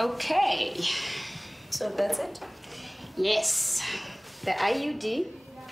Okay. So that's it? Yes. The IUD,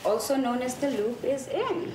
also known as the loop, is in.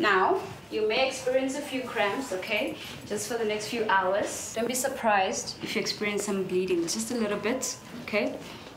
Now, you may experience a few cramps, okay? Just for the next few hours. Don't be surprised if you experience some bleeding, just a little bit, okay?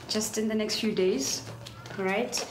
Just in the next few days, all right?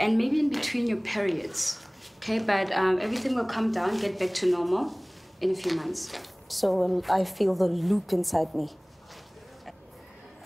And maybe in between your periods, okay? But um, everything will come down, get back to normal in a few months. So um, I feel the loop inside me.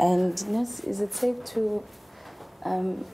And nurse, is it safe to um,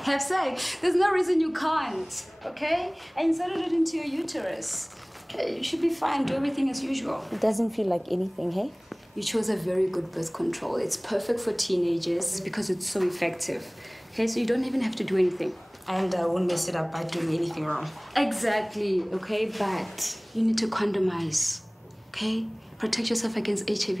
Have sex. There's no reason you can't, okay? I inserted it into your uterus. Okay, you should be fine. Do everything as usual. It doesn't feel like anything, hey? You chose a very good birth control. It's perfect for teenagers because it's so effective. Okay, so you don't even have to do anything. And I won't mess it up by doing anything wrong. Exactly, okay? But you need to condomize, okay? Protect yourself against HIV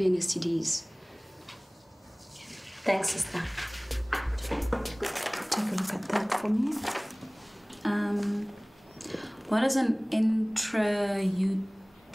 and STDs. Thanks, sister. Take a look at that for me. Um, what is an intra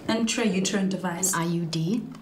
intrauterine device? An IUD,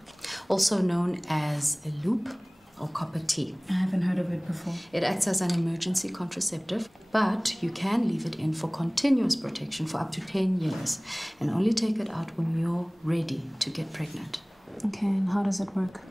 also known as a loop or copper T. I haven't heard of it before. It acts as an emergency contraceptive, but you can leave it in for continuous protection for up to 10 years and only take it out when you're ready to get pregnant. Okay, and how does it work?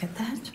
Look at that.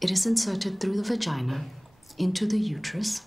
It is inserted through the vagina into the uterus,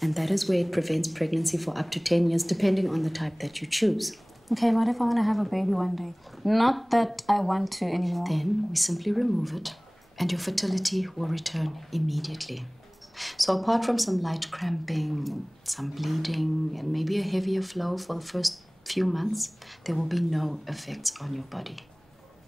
and that is where it prevents pregnancy for up to 10 years, depending on the type that you choose. Okay, what if I want to have a baby one day? Not that I want to anymore. Then we simply remove it, and your fertility will return immediately. So, apart from some light cramping, some bleeding, and maybe a heavier flow for the first few months, there will be no effects on your body.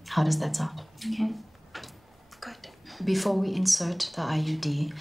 How does that sound? Okay. Good. Before we insert the IUD,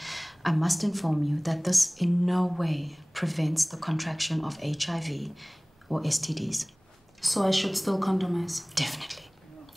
I must inform you that this in no way prevents the contraction of HIV or STDs. So I should still condomize? Definitely.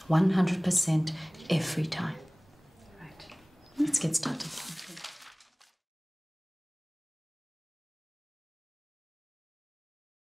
100% every time. Right. Let's get started.